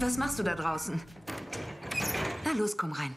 Was machst du da draußen? Na los, komm rein.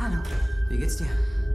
Hallo. Wie geht's dir?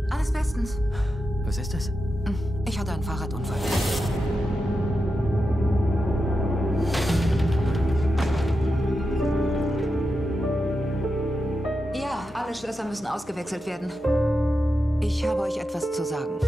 Alles bestens. Was ist das? Ich hatte einen Fahrradunfall. Ja, alle Schlösser müssen ausgewechselt werden. Ich habe euch etwas zu sagen.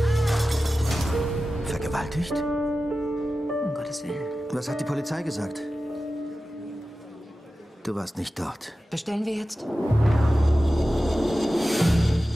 Vergewaltigt? Um Gottes Willen. Was hat die Polizei gesagt? Du warst nicht dort. Bestellen wir jetzt?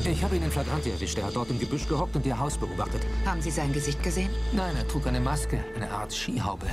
Ich habe ihn in Flagranti erwischt. Er hat dort im Gebüsch gehockt und ihr Haus beobachtet. Haben Sie sein Gesicht gesehen? Nein, er trug eine Maske, eine Art Skihaube.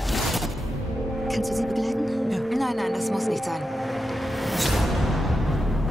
Kannst du sie begleiten? Ja. Nein, nein, das muss nicht sein.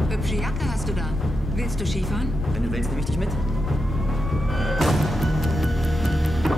Hübsche Jacke hast du da. Willst du Skifahren? Wenn du willst, ich dich mit.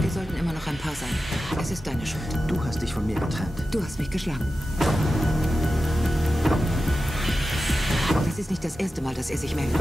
Wir sollten immer noch ein Paar sein. Es ist deine Schuld. Du hast dich von mir getrennt. Du hast mich geschlagen. Das ist nicht das erste Mal, dass er sich meldet.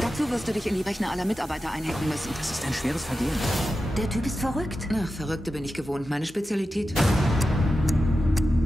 Dazu wirst du dich in die Rechner aller Mitarbeiter einhacken müssen. Das ist ein schweres Vergehen. Der Typ ist verrückt. Ach, Verrückte bin ich gewohnt. Meine Spezialität.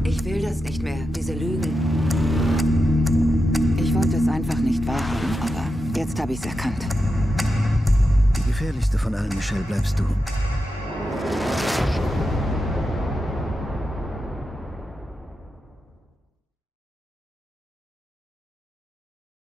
Ich will das nicht mehr, diese Lügen. Ich wollte es einfach nicht wahrhaben, aber jetzt habe ich es erkannt. Die gefährlichste von allen, Michelle, bleibst du.